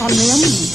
Amém.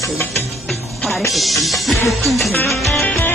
Para que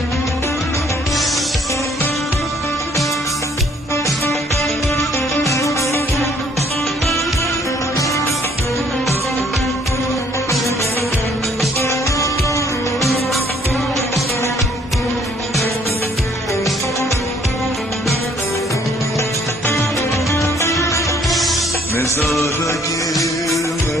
Mezara girmeme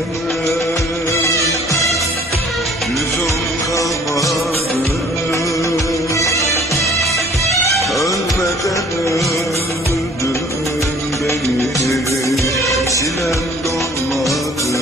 Lüzum kalmadı. Ölmeden öldürdün beni. Sinem dolmadı.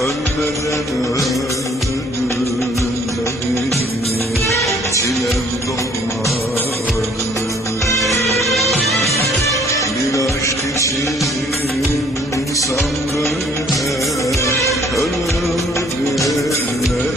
Ölmeden öldürdün beni. Sinem dolmadı aşk için insan böyle ölür derler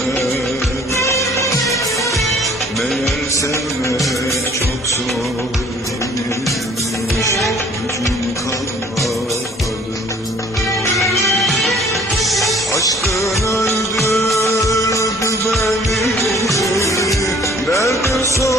Meğer sevmek çok zormuş Gücüm kalmadı Aşkın öldürdü beni. Nerede soldurdu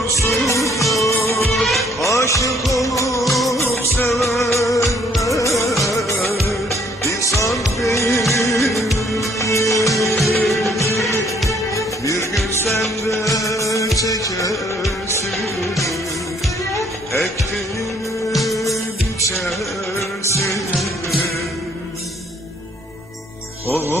Sen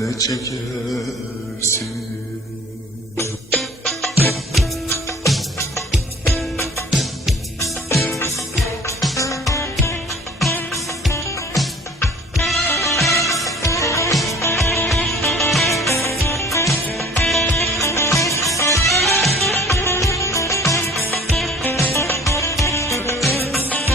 de çekersin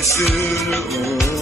esir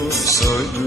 olsaydı.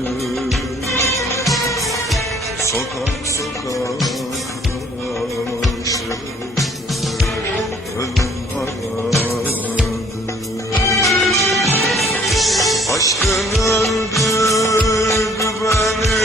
Sokak sokak dolaşır ölüm aradı. Aşkın öldürdü beni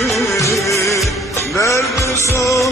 Nerede soldurdu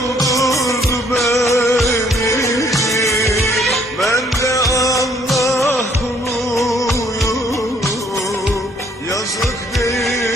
Yazık değil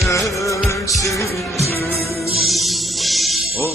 biçersin Oh,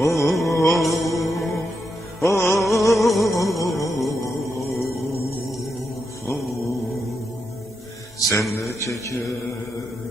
oh, oh, oh, oh. Sen de çeker